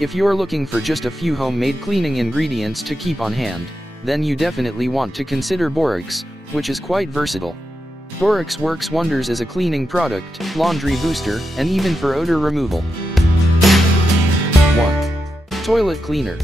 If you're looking for just a few homemade cleaning ingredients to keep on hand, then you definitely want to consider Borax, which is quite versatile. Borax works wonders as a cleaning product, laundry booster, and even for odor removal. 1. Toilet Cleaner.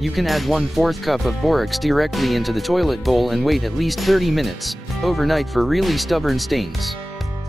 You can add 1 4th cup of borax directly into the toilet bowl and wait at least 30 minutes, overnight for really stubborn stains.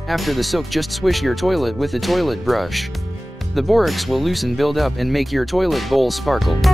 After the soak just swish your toilet with a toilet brush. The borax will loosen build up and make your toilet bowl sparkle. 2.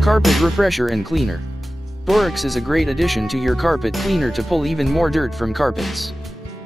Carpet Refresher and Cleaner. Borax is a great addition to your carpet cleaner to pull even more dirt from carpets.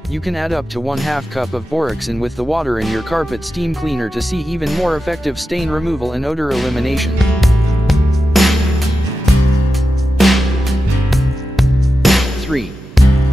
You can add up to 1 half cup of borax in with the water in your carpet steam cleaner to see even more effective stain removal and odor elimination. Three.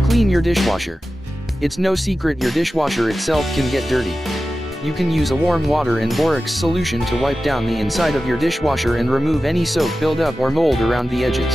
Clean your dishwasher. It's no secret your dishwasher itself can get dirty. You can use a warm water and borax solution to wipe down the inside of your dishwasher and remove any soap buildup or mold around the edges.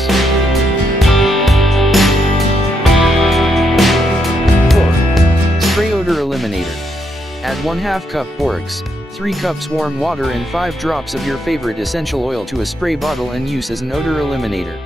4. Spray Odor Eliminator. Add 1 2 cup borax, 3 cups warm water and 5 drops of your favorite essential oil to a spray bottle and use as an odor eliminator.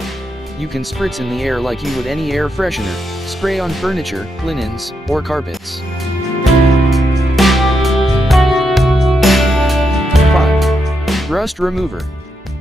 You can spritz in the air like you would any air freshener, spray on furniture, linens, or carpets. 5. Rust Remover.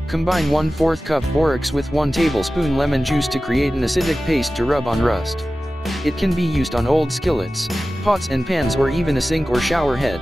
Combine 1 4th cup borax with 1 tablespoon lemon juice to create an acidic paste to rub on rust. It can be used on old skillets, pots and pans or even a sink or shower head.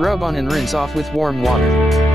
Rub on and rinse off with warm water.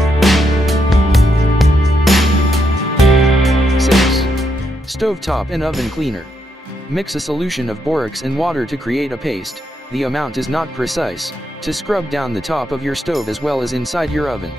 Stovetop and Oven Cleaner. Mix a solution of borax and water to create a paste, the amount is not precise, to scrub down the top of your stove as well as inside your oven.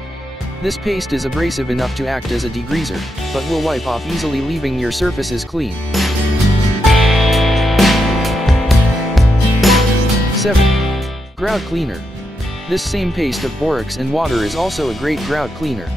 This paste is abrasive enough to act as a degreaser, but will wipe off easily leaving your surfaces clean. 7. Grout Cleaner. This same paste of borax and water is also a great grout cleaner.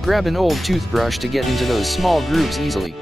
Grab an old toothbrush to get into those small grooves easily.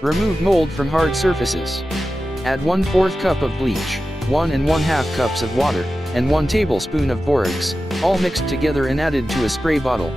Remove mold from hard surfaces. Add 1 4th cup of bleach, 1 and 1 2 cups of water, and 1 tablespoon of borax, all mixed together and added to a spray bottle.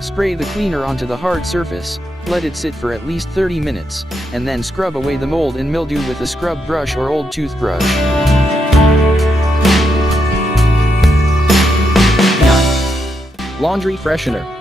Spray the cleaner onto the hard surface, let it sit for at least 30 minutes, and then scrub away the mold and mildew with a scrub brush or old toothbrush. 9. Laundry freshener.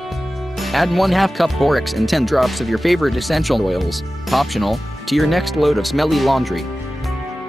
Add 1 2 cup borax and 10 drops of your favorite essential oils, optional, to your next load of smelly laundry.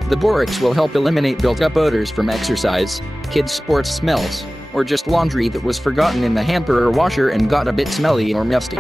The borax will help eliminate built-up odors from exercise, kids' sports smells, or just laundry that was forgotten in the hamper or washer and got a bit smelly or musty.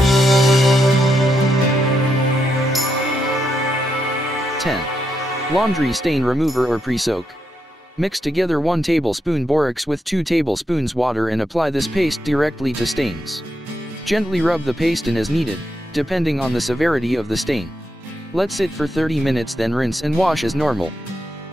10. Laundry stain remover or pre-soak. Mix together 1 tablespoon borax with 2 tablespoons water and apply this paste directly to stains. Gently rub the paste in as needed, depending on the severity of the stain. Let sit for 30 minutes then rinse and wash as normal.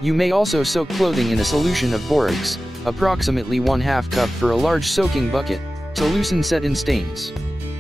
You may also soak clothing in a solution of borax, approximately 1 2 cup for a large soaking bucket, to loosen set-in stains.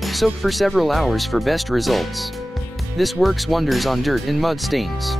Soak for several hours for best results. This works wonders on dirt and mud stains.